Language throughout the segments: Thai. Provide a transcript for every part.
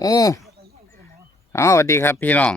โอ้เอาสวัสดีครับพี่น้อง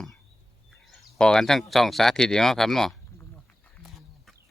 พอกันทั้งสองสาธิตอีกแล้วครับเนาะ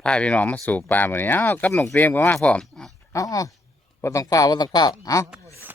พาพี่น้องมาสู่ปลาเหมือนนี้เอ้ากับหนุ่มเปียงก็มาพร้อมเอ้าเอ้าบ่ต้องเฝ้าบ่ต้องเฝ้าเอ้า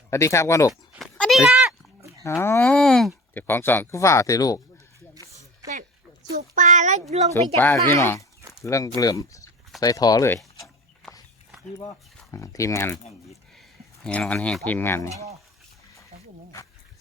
สวัสดีครับกันลูกสวัสดีครับเอ้าเจ้าของสองคือฝ้าสิลูกสูบปลาแล้วลงสู่ไปจับปปลาลาพี่น้องเรื่องเลื่อมใส่ทอเลยอ่าทีมงาน แน่นอนแห่งทีมงานนี่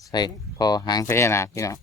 ใส่พอหางใส่นาพี่น้อง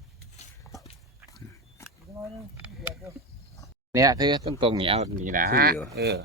เนี่ยคือต้องตรงๆนี้เอานี่นะคือเหรอเออ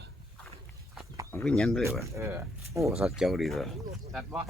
มันก็ยันไปเลยวะเออโอ้สัตว์เจ้าดีเลยตัดบ่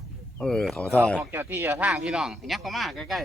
เออเขาท่าออกเจ้าที่เจ้าทางพี่น้องยักก็มาใกล้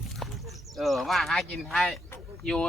ๆเออมาหากินให้อยู่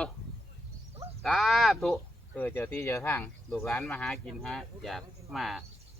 สาธุเออเจ้าที่เจ้าทางลูกหลานมาหากินฮะอยากมา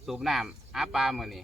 สูบน้ำหาปลามื้อนี้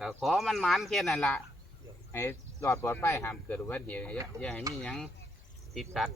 ก็ขอมันมันๆแค่นั้นละให้รอดปลอดภัยห้ามเกิดอุบัติเหตุอย่าอย่าให้มีหยังติดขัด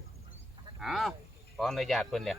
อ้าวขออนุญาตเพิ่นเดี๋ยว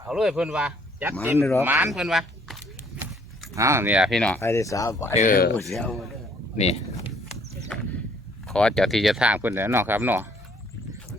เอาเลยเพิ่นว่าจัดมัเต็นมเลยหรอ หมันเพิ่นว่าอ้าวเนี่ยพี่น้อง ไปได้สามบาทเออ เสียวนี่ ขอเจ้าที่เจะทางเพิ่นแหล้วเนาะครับเนาะ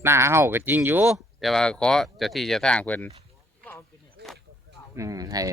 หน้าเฮาก็จริงอยู่ แต่ว่าขอเจ้าที่เจะทางเพิ่นอืมให้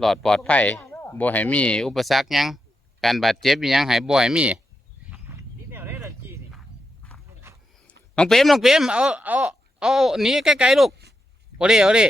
หลอดปลอดภัยบ่ให้มี อุปสรรคยังการบาดเจ็บยังให้บ่ให้มีน้องเปมน้องเปมเอาเอาเอาหนีใกล้ๆลูกโอเล่โอเล่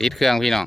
ติดเครื่องพี่น้อง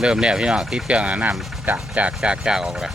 เริ่มแล้วพี่น้องติดเครื่องแล้วน้ำจากจากจากจากออกแล้ว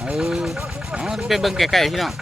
เออเอาไปเบิ่งใกล้ๆพี่น้อง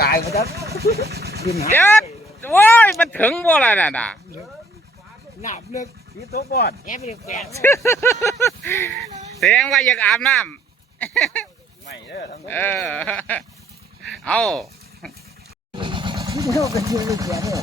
กายมาจับกินหาเด็ดโว้ยมันถึงบ่ล่ะน่ะน่ะหนับเลือกที่โต๊ะบอดแอบไปดูแปลกแสดงว่าอยากอาบน้ไม่เด้อทั้งำเออเอาที่เขาเป็นเชื่อเสียเนี่ย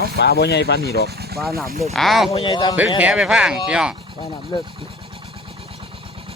เอาปลาบ่ใหญ่ปานนี้ดอกปลาหนับเลือกเอาบ่ใหญ่ตามถึงแหไปฟังพี่น้องปลาหนับเลือก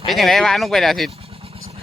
เป็นยังไงวะนุกไปแล้วสิ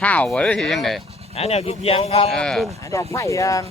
ห้าวบ่หรือสิยังไงหาแนวกินเพียงครับเออหาแนวกินเพียง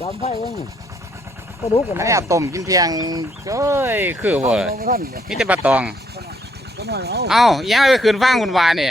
จอมไผ่เว้ยกระดูกกันอันนี้เอาต้มกินเที่ยงเอ้ยคือบ่ล่ะท่านเนี่ยมีแต่ปลาตองก็หน่อยเอาเอ้ายังไปคืนฟังคุณวานี่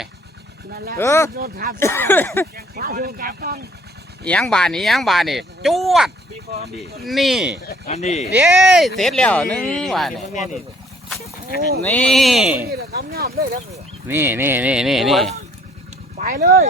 นั่นแหละเออ โดนทับปลาโดนทับต้องอิหยังบานนี่อิหยังบานนี่จวดนี่อันนี้เย้เสร็จแล้วหนึงว่านี่แม่นี่นี่นี่แหละทำงามเลยครับนี่นี่นี่นี่นี่ไปเลย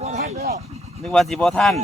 บนทับเลยนึกว่าสิบ่ทัน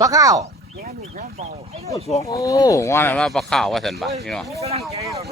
ปลาข้าวแกนี่แค่เบาโอ้ยสองโอ้ว่านั่นว่าปลาข้าวว่าสันบาพี่น้อง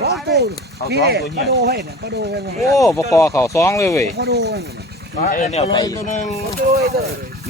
สองตัวเขานี่สองตัวปเหี้ลายดูให้เนี่ยปลาดูให้เนี่ยโอ้ปลาคอเขาซองเลยเว้ยปลาดูให้เนี่ย เออแนวใส่ตัวหนึ่งตัวตัว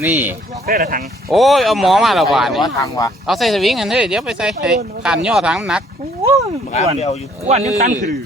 นี่เต้ละถังโอ้ยเอาหมอมาและบาดนี่ทางวะเอาใส่สวิงกันเฮ้ยเดี๋ยวไปใส่ให้ขันย่อทางมันหนักอ้วนเดียวอยู่อ้วนยังตั้งคือ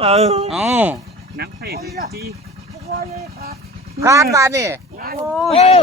เออเอ้านักให้จีขาดบาดนี่โอ้โอ้ย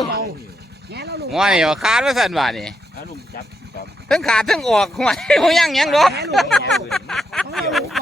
หัว่านี่ว่าขาดว่าสันบาดนี่อาลุมจับจับทั้งขาดทั้งออกหัวหัวยังยังดอกไ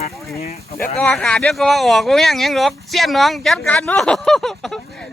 ม่มักเนี้ยเดี๋ยวก็ว่าขาดเดี๋ยวก็ว่าออกหัวยังยังดอกเสี้ยนน้องจัดการดู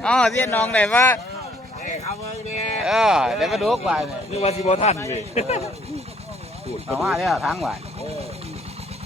อ๋อเสี้ยนน้องได้ปะเออเดี๋ยวมาดูกว่านี่นึกว่าสิบ่ทันเว้ยเอามาแล้วทั้งว่า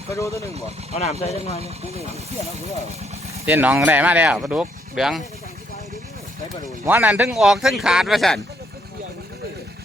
ไปดูตัวหนึงบ่เอาน้ำใส่จังหน่อยเสี้ยนน้องได้มาแล้วมาดูกเหลืองหมอนั่นทั้งออกทั้งขาดว่าสัน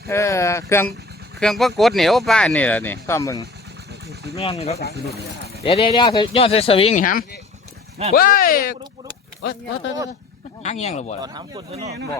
เออเครื่องเครื่องประกดเหนียวป้ายนี่แหละนี่ข้อมึง สิแม่นนี่แล้วสิหลุดเดี๋ยวเดี๋ยวเดี๋ยวย้อนใส่สวิงนี่ฮัมเว้ยเอ้ยเอ้ยเอ้ยเอ้ยหางเงี้ยงหรือบ่ขอล่ะถามคนซะเนาะบ่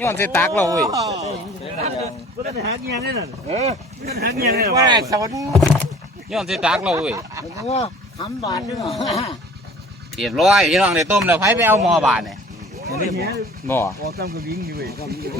ย้อนใส่ตักเราเว้ยบ่ได้หาเงี้ยนี่น่ะเออบ่ได้หาเงี้ยนี่ว่าสนย้อนใส่ตักเราเว้ยว่าทำบาทด้วยเรียบร้อยพี่น้องได้ต้มแล้วไผไปเอาหม้อบาดนี่บ่ออกตามกระวิ่งอยู่เว้ย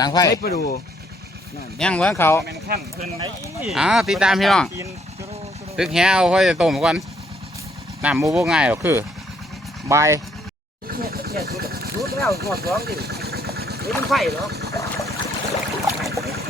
ดังไฟไปดู ยังเหมือนเขาแม่นขั้นเพิ่นไหนอ้าวติดตามพี่น้องตึกแหเอาค่อยจะต้มก่อนน้ำมูบง่ายหรอกคือใบายรู้แล้วหมดร้องดินี่มันไฟเหรอ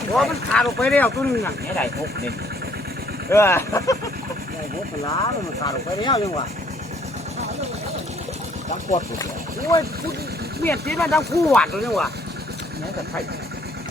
โอ้มันขาดออกไปแล้วตัวนึงอะนี่ได้หกเด่นเออไอ้หัวปลามันขาดออกไปแล้วยังวะดังปวดสุดโอ้ยพูดเมียนตีมันดังคู่หวานเลยยังวะนี่แต่ไข่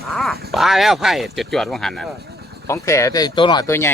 อ่าปลาแล้วไผ่จดจวดๆว่างหันน่ะเออของแท้แต่ตัวหน่อยตัวใหญ่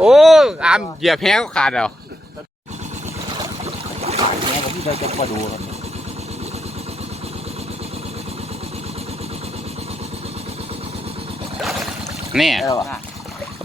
โอ้ยอามเหยียบแพ้ก็ขาดแล้วแม่ผมเคยจะมาดูครับนี่เออวะ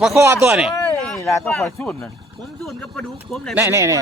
ปลาคอตัวนี่นี่ล่ะต้องคอยสุ่นน่ะผมสูนกับปลาดุกผมไหนนี่นี่นี่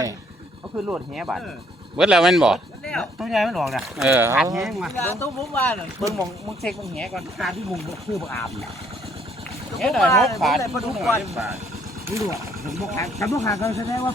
เขาคือโลดแหบาด เบิดแล้วแมันบอกแล้วตัวใหญ่มันออกนะเออขาเอาดแห้งมาต้องผมว่าน่ะเบิ่งมองมึงเช็คมึงแหก่อนขาดที่มุงคือบักอาบแหได้หกบาทปลาดุกก่อนนี่ดูผมบอกขาดกับลูกขาดกันแสดงว่า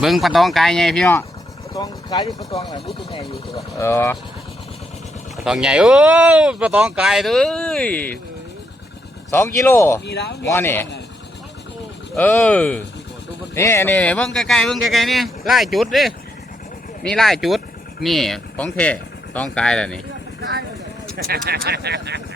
เบิ่งปลาตองกายไงพี่น้องตองขายอยู่ตองไหนมุดตัวแหอยู่ตัวเออปลาตองใหญ่โอ้ยปลาตองกายเลยสองกิโลหม้อนี่เออ นี่นี่เบิ่งใกล้ๆเบิ่งใกล้ๆนี่ไล่จุดดิมีไล่จุด นี่ของแท้ต้องกายแล้วนี่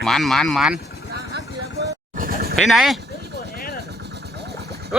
มันมันมันไปไหนเอ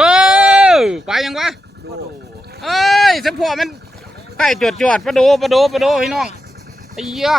อไปยังวะเอ้ยสมพอมันไปจวดจวดประโดประโดประโดพี่น้องไอ้เหี้ย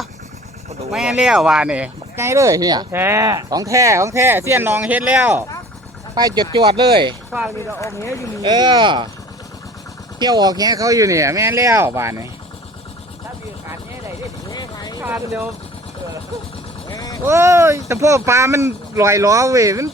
แม่นแล้วว่านี่ไงเลยเนี่ยแท้ของแท้ของแท้เสี้ยนนองเฮ็ดแล้ว ไปจวดจวดเลยฟางนี่เราออกเงี้ยอยู่นี่เออเที่ยวออกแง่เขาอยู่เนี่ยแม่นแล้วบ้านนี้ขาดเดียวโอ้ยแต่พ่อปลามันลอยล้อเว้ยมัน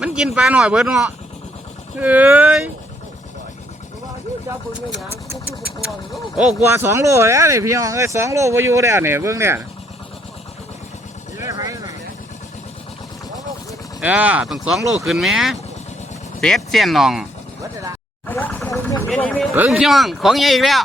มันกินปลาหน่อยเบิดเนาะเอ้ยโอ้กว่าสองโลแล้วนี่พี่น้องเอ้ยสองโลพออยู่แล้วเนี่ยเบิ่งเนี่ย เออต้องสองโลขึ้นไหมเสียดเสียนน้องเบิ่งพี่น้องของใหญ่อีกแล้ว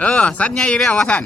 เออ สัตว์ใหญ่อีกแล้วว่าสัน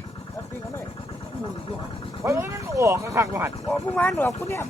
เฮ้ยมันออกคักๆมาหัดโอ้พวกมันหรอกพวกเนี้ย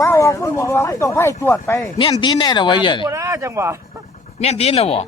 ป้าออกคุณหมดว่าต้องไฟตรวจไป เมียนตีนได้เหรอวะเหี้ยบ่นะจังหวะเมียนตีนแล้วบ่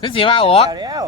คือสิว่าออกแล้ว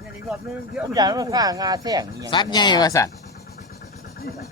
เนี่ยอีกรอบนึงเดี๋ยวผมอยากมาฆ่างาแซงอีหยังสัตว์ใหญ่ว่าสันสั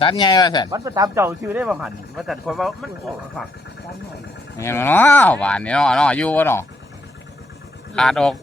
ตว์ใหญ่ว่าสันมันไปตามเจ้าชื่อได้บ่หันว่าแต่คนว่ามันออกคักเห็นบ่เนาะหวานนี่เนาะเนาะอยู่บ่เนาะขาดออก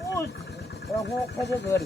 เราโง่แค่เกิน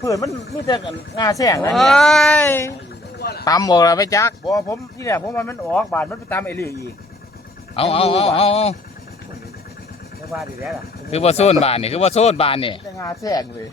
เพื่อนมันมีแต่งาแซงโอนะเนี่ย้ยตำบ่ละไปจักบ่ผมนี่แหละผมว่ามันออกบาดมันไปตามไอ้เลี่ยอีกเอาเอาเอาเอาเอาไม่ว่าดีแล้วล่ะคือบ่โซนบานนี่คือบ่โซนบานนี่แต่งาแซงเลย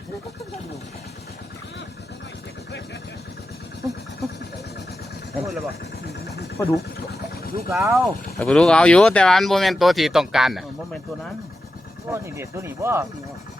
พูดเลยบอกปลาดุกลูกเขาแต่บ่รู้เอาอยู่แต่ว่ามันบ่แม่นตัวที่ต้องการน่ะมันเป็นตัวนั้นก็นี่เด็ดตัวนี้บ่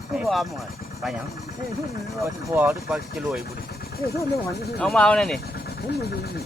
ผู้บอมหน่อยไปหยังเฮ้ยทุนปลาคอหรือปลากิโลยบุรีเฮ้ยทุนเรื่องหันนี่เอามาเอาเนี่ยนี่ผมอยู่นี่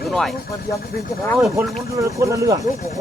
ดูหน่อยคนเดียวดึงกระโอ้เป๋ายคนมันคนละเรื่อง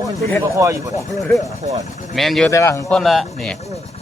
มันเป็นปลาคออยู่บ่เรื่องคอแม่นอยู่แต่ว่าถึงคนละนี่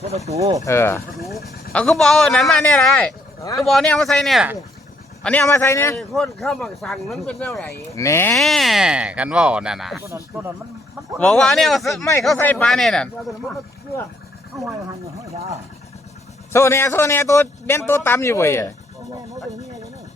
คนละตัวเออเอาคือบ่เอาอันนั้นมาเนี่ยล่ะคือบ่เอาเนี่ยเอามาใส่เนี่ยล่ะ อันนี้เอามาใส่เนี่ยคนเข้ามาสั่งมันเป็นเท่าไหร่แน่กันเว่านั่นน่ะตัวนั้นตัวนั้นมันมันคนละบอกว่าเนี่ยเอาไม่เขาใส่ปลาเนี่ยน่ะเราเป็นมันก็เชื่อเอาไว้หันให้ได้โซเนี่ยโซเนี่ยตัวเด่นตัวต่ำอยู่บ่อยอะ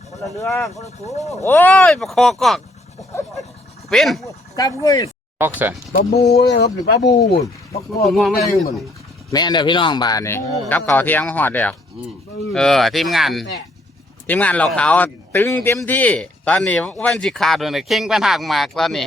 คนละเรื่องคนละตัวโอ้ยประคอกอกเป็นจับกุ้ยออกสันปลาบูเลยครับหรือปลาบูปลาบูมาไม่ยังมันแม่นเด้อพี่น้องบ้านนี่กับข้าวเที่ยงมาฮอดแล้วเออทีมงาน ทีมงานเราขาวตึงเต็มที่ ตอนนี้วันสิขาดเลยเข่งปันหักมากตอนนี้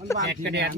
มันบาดกระเด็น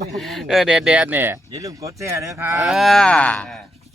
เออแดดแดดๆนี่อย่าลืมกดแชร์ด้วยครัเอ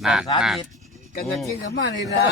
บอนั่นสานั่นธิตกันจะกินกับมาเลยนะ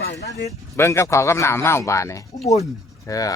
บ้านนาดิเบิ่งกับข้าวกับน้ำเฮาบ้านนี่อุบลเออ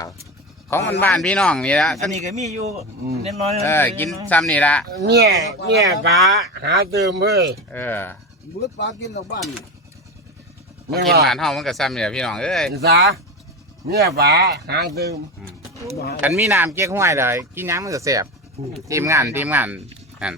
ของมันบ้านพี่น้องนี่ละอันนี้ก็มีอยู่เล็กน้อยเออ กินซ้ำนี่ละเนี่ยเนี่ยปลาหาเติมเฮ้ยเออ มือปลากินหลังบ้าน มากินบ้านเฮามันก็ซ้ำนี่ละพี่น้องเอ้ยสาเนี่ยปลาหาเติมฉันมีน้ำเก๊กห้วยเลยกินหยังมันก็แซ่บทีมงานทีมงานนั่น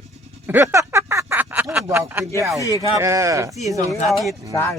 ผมบอกกินเอฟแก้วซีครับเออ เอฟซีส่งสาธิตสาย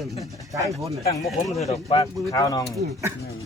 สายพุ่นตั้งบ่ขมเลยดอกปลาข้าวน้อง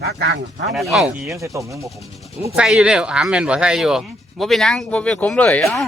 ขากลางหาขนาดเอ้า ขี่ยังใส่ต้มยังบ่ขมมึงใส่อยู่เด้อหามแม่นบ่ใส่อยู่บ่เป็นหยังบ่เป็นขมเลยเอ้า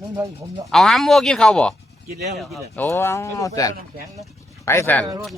มึงเลยผมเนาะเอาห้ามวัวกินข้าวบ่กินแล้วกินแล้วโอ้เอาสันน้ำแข็งนะไปสันเอารถ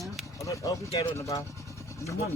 เอาพี่ใจรถนะเปล่า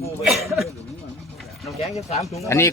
กูไปน้ำแข็งจะสามถุงอันนี้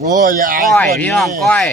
โอ้ยอย่าก้อยพี่น้องก้อย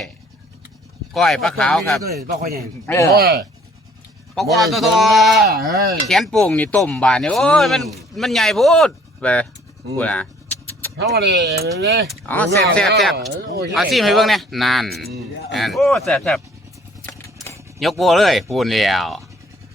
ก้อยปลาขาวครับปลาขาวใหญ่เอโอ้อยปลาขาวตัวโตเฮ้ยแขนโป่งนี่ต้มบานนี่โอ้ยมันมันใหญ่โพูดไปกูนะเขามาเลยเลยอ๋อแซ่บแซ่บแซ่บเอาซิมให้เบิ่งเนี่ยนั่นนั่นโอ้แซ่บแซ่บยกโปเลยพูนแล้ว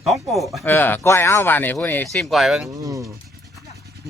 สองโปะเออก้อยเอาบานนี่พูดนี่ซิมก้อยเบิ่งอืม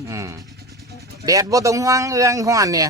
อืมแดดบ่ต้องห่วงเรื่องฮ้อนเนี่ย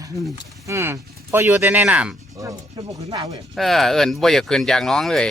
อืมพออยู่แต่ในน้ำเออจะบอกขึ้นหน้าเว้ยเออเอิ้นบ่อยากขึ้นจากน้องเลย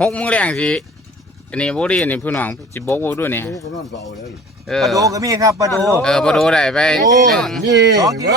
หกโมงแรงสิอันนี้บ่ดีนี่พี่น้องสิบอกบ่ดูนี่ลูกก็นอนเฝ้าเลยเอปอลาโดก็มีครับปลาโดเออบ่ดูได้ไปโอ้หนึ่งยี่สองกิโล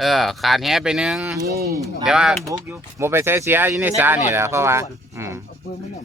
เออ ขาดแหไปหนึงอืมเดี๋ยวว่า บกอยู่บ่ไปใช้เสียอยู่ในสานี่แหละเพราะว่า อืมเอาปืนมานั่น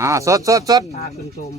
อ๋อสดสดสดตาขึ้นโจม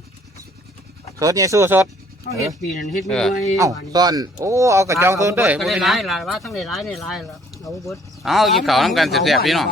สดนี่สู้สดเขาเห็ดปีนั้นเห็ดเอมีอไว้เอ้าซ่อนโอ้เอากระจองต้นด้วยก็บ่ได้เป็นหหยัลางยหลายว่าทั้งได้หลายได้หลายแล้วเอาเบิดเอากินข้าวนํกันแซ่บๆพี่น้อง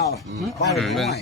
ป้าเลยไม่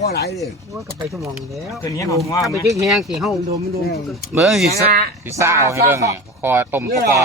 ก็หลายเลยโอ้ยก็ไปชั่วโมงแล้วคืนนี้ผมว่าถ้าไปทิ้งแห้งสิเฮาดมดมเบิ่งสิซะสิซ่าเอาให้เบิ่งนี่คอต้มคอ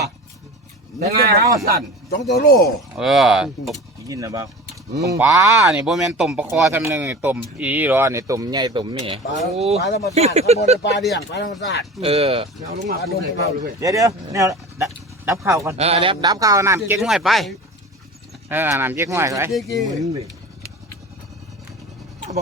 ได้ไงเอาสั่นสองตัวโลเออต้มกินนะเปล่า ต้มปลานี่บ่แม่นต้มปลาคอซำนึงนี่ต้มอีหรอนี่ต้มใหญ่ต้มนี่ปลาโอ้ปลาธรรมชาติขโมยปลาเลี้ยงปลาธรรมชาติเออเอาลงมาดมเข้าเลยเดี๋ยวเดี๋ยวแนวดับดับข้าวก่อนเออเดี๋ยวดับข้าวน้ำเก๊กห้วยไปเออน้ำเก๊กห้วยไปจริงเหมือนเว้ย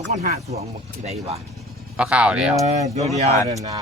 เขาหาสวงบอกที่ใดวะปลาข้าวแล้วตัวเดียวนั่นนะ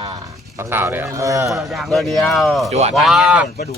ปลาข้าวเออตัวเดียวจวดว้าปลาดู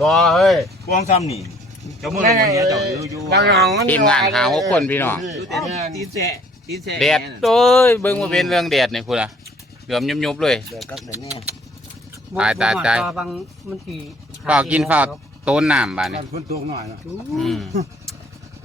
บ่เฮ้ยพวงซ้ำนี่ เจ้ามือคนนี้เจ้าอยู่อยู่บางหลังทีมงานหาหกคนพี่น้อง อยู่แต่ตีนแสะตีนแสะแดดโอ้ยเบิ่งมาเป็นเรื่องแดดนี่พุ่นอะเหลือมยุบๆเลย เดี๋ยวกักเดี๋ยวนี้ตายตายตายบางมันสิเฝ้ากินเฝ้าโต้นน้ำบาดนี่ฝนตกหน่อยนะอืม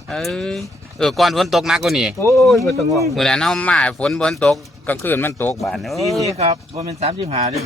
เอ้ยเออก่อนฝนตกหนักกว่านี้โอ้ยบ่ต้องห่วงมื้อนั้นเฮามาฝนบ่ตกกลางคืนมันตกบาดนี่สี่สิบครับว่าเป็นสามสิบห้าดิ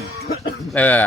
เออ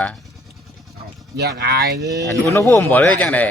อยากอายดิอันอุณหภูมิบ่เลยจังได๋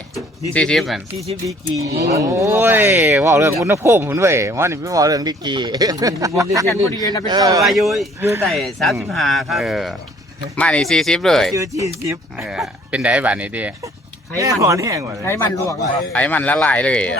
สี่สิบมันสี่สิบดีกรีโอ้ยเว้าเรื่องอุณหภูมิพุ่นเว้ยว่านี่ไปเว้าเรื่องดีกรีบอกแค่บ่ดีนะเป็นเอเจ้าออยู่อยู่แต่สามสิบห้าครับเออมานี่40เลยเจอที่สิบเออเป็นไดบาดนี้ดิไขแน่มันหอนแห้งหมดเลยไขมันลวกไขมันละลายเลยอะ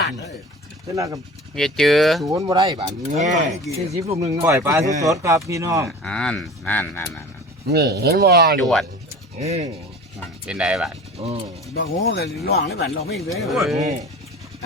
เจ้าหน้ากับเฮ็ดเจอศูนย์บ่ได้บาดแง่สี่สิบรูปหนึ่งปล่อยปลาสดๆครับพี่น้องนั่นนั่นนั่นนั่นนี่เห็นบ่จวดอืมอืม เป็นไดบาดอืมบางโหกันร้องเลยบัดร้องไม่เลย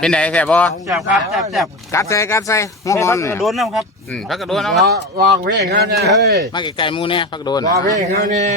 เป็นไดแซ่บบ่แซ่บครับแซ่บแซ่บ กัดใส่กัดใส่หัวหอมใส่เนี่ยผักโดนน้ำครับอืมพักกระโดนเอาว่ามาวางเพลงเขาเนี่ยเฮ้ยมาไกลๆหมูเนี่ยพักกระโดนวางเพลงเขาเนี่ย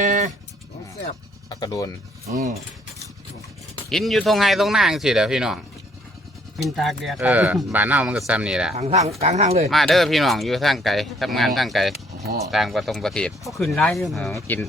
แซ่บพักกระโดนอืมกินอยู่ตรงไห้ตรงหน้าจังสิเด้อพี่น้อง กินตากแดดเออบ้านเฮามันก็ซ้ำนี่แหละ กลางทางกลางทางเลยมาเด้อพี่น้องอยู่ทางไกลทำงานทางไกลต่างประตงประเทศเขาขึ้นร้ายเลยเออกิน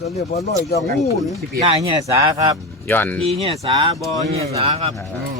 ก็เรียกว่าร้อยจังหูนี่หน้าเฮียสาครับย้อนพี่เฮียสาบอเฮียสาครับอืม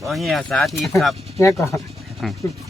บอเฮียสาทีครับเนี่ยก็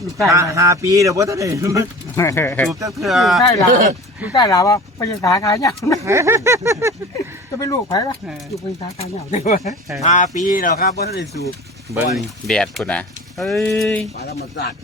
ลูกใต้ห้าห้าปีเดี๋ยวพ่อท่านเองจูบตั้งเถื่อลูกใต้ลาวลูกใต้ลาวว่าไปยังสาขาเนี่ยจะไปลูกไผวะอยู่เป็นสาขาเนี่ยได้วะห้าปีแล้วครับพ่อท่านเองสูบเบิ่งแดดพุ่นน่ะเฮ้ยปลาธรรมชาติ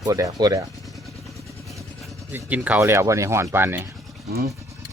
โคตรแดดโคตรแดดสิกินข้าวแล้วบ่นี่ฮ้อนปานนี่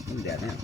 อืมแดดเนี่ย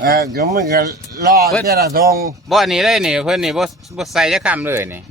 เออก็มันก็รอเจ้าละทรงบ่นี่เลยนี่เพิ่นนี่บ่บ่ใส่จักคำเลยนี่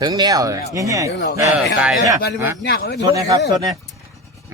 ถึงแล้วเลยเฮียเฮียเออไกลเลยปฏิบัติยากเลยสดนะครับสดเนี่ย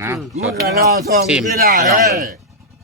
นะสมันดก็รอทรงไม่ได้เฮ้ย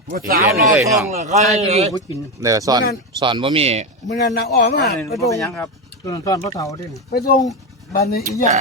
ผู้สาวรอทรงละก็ใช่เลลูยกไปกินเด้อสอนสอนบ่มีมันนั่นนะอ้อมากไปตรงเป็นยังครับต้นต้นพระเถาด้วยไปตรงบ้านนี้อีกอย่าง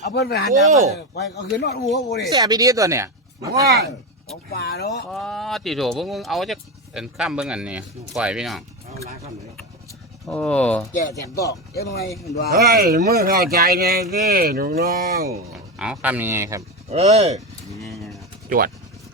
เอาเพิ่นไปหาดาวไปก็คือนอดหัวบ่ได้แซ่บอีดีตัวเนี่ยว่า ของป่าเนาะอ๋อติโถเบิ่งเอาจักเอิ้นข้ามเบิ่งอันนี้ปล่อยพี่น้องเอาล้างข้ามเลยโอ้แก่แสบตอกเอ้ทำไมเฮ้ยมึงเข้าใจไงสิลูกน้องเอาข้ามยังไงครับ เอ้ยจวด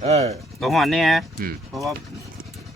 เอ้ยตัวหอนเนี่ยอืมเพราะว่า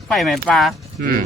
ไฟไหม้ปลาอืม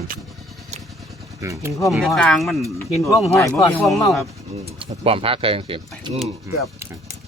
กินข้อมในหกลางมันกินพวกหอยก่อนพวกเมาครับอืมปลอมพักเคยจังซี่อืมเกือบ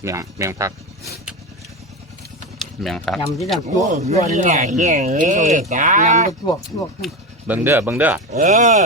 เมียงเมียงพัก เมียงพักยำที่ดังโอ้ยวันไหนเนี่ยเอ้ยตายำตัวพวกพวกเบิ่งเด้อเบิ่งเด้อเออ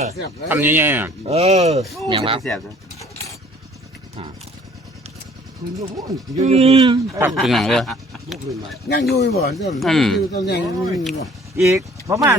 ทำยังไงอะเออเมียงพักเสียบคืนอยู่พุ่นออืยู่อยู่มครับพี่น้องเด้อบ่คืนมายังอยู่บ่เจ้าอืมอยู่ตอนยังอยู่บ่อีกประมาณ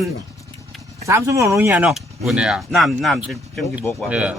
สามชั่วโมงลงเฮียเนาะคุณเนี่ยน้ำน้ำจะจังสิบกว่าเออ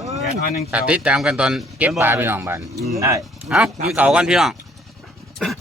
ถ้าติดตามกันตอนเก็บปลาพี่น้องบ้านได้เอ้ากินเขาวกันพี่น้อง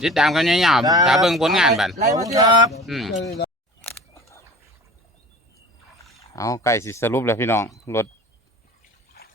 ติดตามกันยาวๆถ้าเบิ่งผลงานบ้านไล่มาที่ครับอืมเอาใกล้สิสรุปแล้วพี่น้องรถ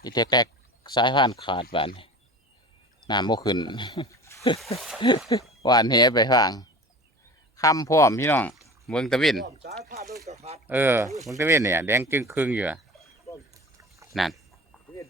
อีเทแกกสายผ่านขาดบ้านน้ำบ่ขึ้นหวานแหไปฟังคำพร้อมพี่น้องเบิ่งตะเวินเออเบิ่งตะเวินเนี่ยแดงจึงครึ่งอยู่อะนั่น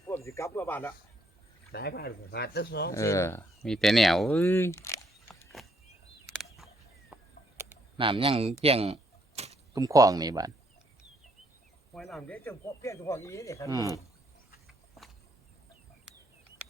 พวกสิกลับเมื่อบ้านละสายผ่านขาดทั้งสองเออ มีแต่แนวเอ้ย น้ำยังเพียงตุ้มคลองนี่บ้านห้วยน้ำเด้จังพวกเพี้ยนจังพวกอีนี่ครับอืม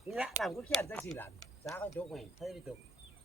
นี่ละน้ำก็เขียนจังสี่หลานสาเขาจกไว้ให้ไปตก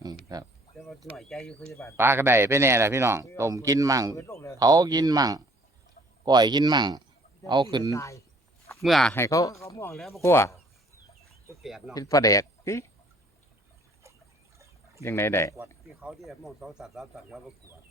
อืมครับแต่ว่าหน่อยใจอยู่พยาบาลปลากระไดไปแน่แหละพี่น้องต้มกินมั่งเปิดโลกเลยเผากินมั่งก้อยกินมั่ง เอาขึ้น เมื่อให้เขา เขามองแล้วบ่คั่วจะเปลียดเนาะ เป็นปลาแดก อิยังไงได้ กวดที่เขาที่มองสองสัตว์สามสัตว์แล้วก็กวด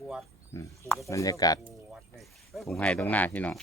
กวดอืมกวดบรรยากาศกวดเลยตรงให้ตรงหน้าพี่น้อง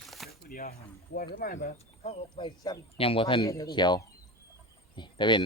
กวดหรือไม่แบบเขาเอาไปซ้ำยังบ่ทันเขียวนี่แต่เป็น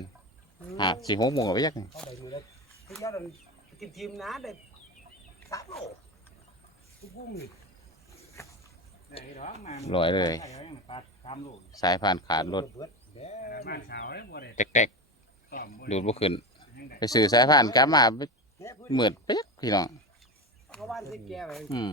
หาสี่หกโมงกับไปยักนี่เขาไปมือแล้วที่ยอดมันกินทีมน้าได้สามโลทุกพุ่มนี่ลอยเลย สายผ่านขาดรถเบิดแหมแตกๆดูดบ่ขึ้น ไปซื้อสายผ่านกลับมาแหพื้นเหมือดไปยักพี่น้องเขาบ้านที่แกไว้อืม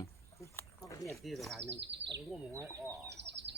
เขาก็เนี่ยที่สถานหนึ่งเขาก็งมไว้อ๋อ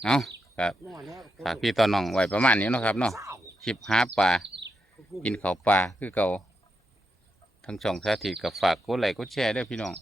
เอาครับนอนเนี่ยฝากพี่ตอนน้องไว้ประมาณนี้เนาะครับเนาะคลิปหาปลากินข้าวปลาคือเก่าทั้งช่องสาธิตกับฝากกดไลค์กดแชร์ด้วยพี่น้อง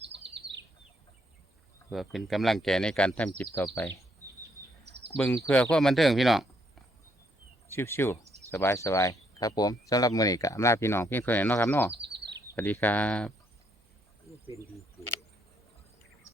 เพื่อเป็นกำลังใจในการทำคลิปต่อไป เบิ่งเพื่อความบันเทิงพี่น้องชิวๆสบายๆ ครับผมสำหรับมือนี้ก็อำลาพี่น้องเพียงเท่านี้เนาะครับเนาะสวัสดีครับ